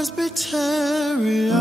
Presbyteria.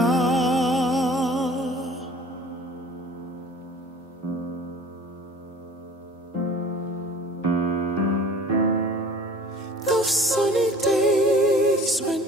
Those sunny days when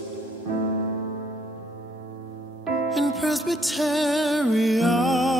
in Presbyteria.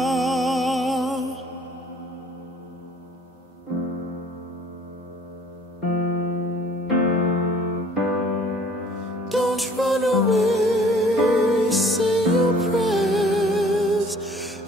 Don't run away, say your prayers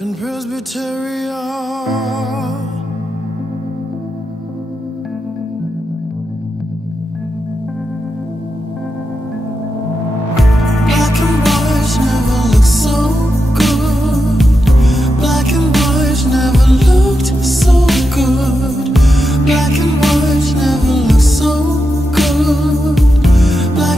in Presbyteria.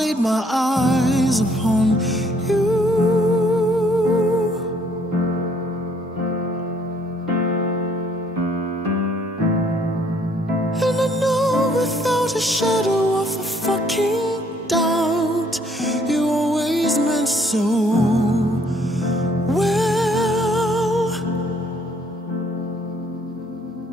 laid my eyes upon you. And I know without a shadow of a fucking doubt.